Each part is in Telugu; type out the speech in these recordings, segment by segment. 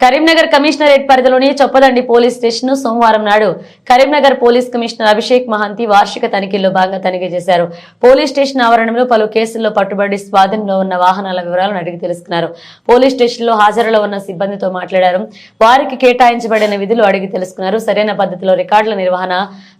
కరీంనగర్ కమిషనరేట్ పరిధిలోని చొప్పదండి పోలీస్ స్టేషన్ సోమవారం నాడు కరీంనగర్ పోలీస్ కమిషనర్ అభిషేక్ మహంతి వార్షిక తనిఖీల్లో భాగంగా తనిఖీ చేశారు. పోలీస్ స్టేషన్ ఆవరణంలో పలు కేసుల్లో పట్టుబడి స్వాధీనంలో ఉన్న వాహనాల వివరాలను అడిగి తెలుసుకున్నారు. పోలీస్ స్టేషన్లో హాజరులో ఉన్న సిబ్బందితో మాట్లాడారు. వారికి కేటాయించబడిన విధులు అడిగి తెలుసుకున్నారు. సరైన పద్ధతిలో రికార్డుల నిర్వహణ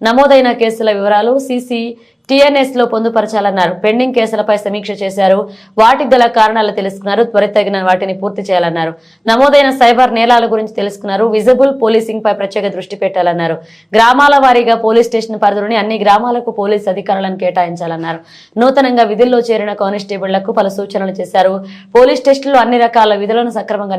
నమోదైన కేసుల వివరాలు సీసీ టీఎన్ఎస్లో పొందుపరచాలన్నారు. పెండింగ్ కేసులపై సమీక్ష చేశారు. వాటికి గల కారణాలు తెలుసుకున్నారు. త్వరితగిన వాటిని పూర్తి చేయాలన్నారు. నమోదైన సైబర్ నేరాల గురించి తెలుసుకున్నారు. విజిబుల్ పోలీసింగ్ పై ప్రత్యేక దృష్టి పెట్టాలన్నారు. గ్రామాల వారీగా పోలీస్ స్టేషన్ పరిధిలోని అన్ని గ్రామాలకు పోలీస్ అధికారులను కేటాయించాలన్నారు. నూతనంగా విధుల్లో చేరిన కానిస్టేబుళ్ళకు పలు సూచనలు చేశారు. పోలీస్ స్టేషన్లో అన్ని రకాల విధులను సక్రమంగా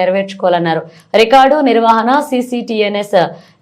నెరవేర్చుకోవాలన్నారు. రికార్డు నిర్వహణ సిసిటిఎన్ఎస్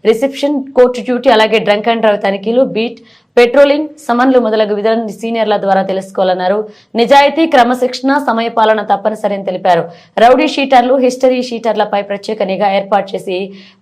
రిసెప్షన్ కోర్టు డ్యూటీ అలాగే డ్రంక్ అండ్ డ్రైవ్ తనిఖీలు బీట్ పెట్రోలింగ్ సమన్లు మొదలగు విధులను సీనియర్ల ద్వారా తెలుసుకోవాలన్నారు. నిజాయితీ క్రమశిక్షణ సమయపాలన తప్పనిసరి అని తెలిపారు. రౌడీ షీటర్లు హిస్టరీ షీటర్లపై ప్రత్యేక నిఘా ఏర్పాటు చేసి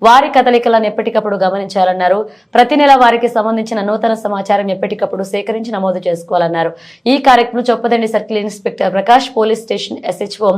వారి కదలికలను ఎప్పటికప్పుడు గమనించాలన్నారు. ప్రతి నెల వారికి సంబంధించిన నూతన సమాచారం ఎప్పటికప్పుడు సేకరించి నమోదు చేసుకోవాలన్నారు. ఈ కార్యక్రమం Choppadandi circle inspector Prakash police station SHO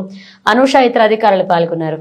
Anusha ఇతర అధికారులు పాల్గొన్నారు.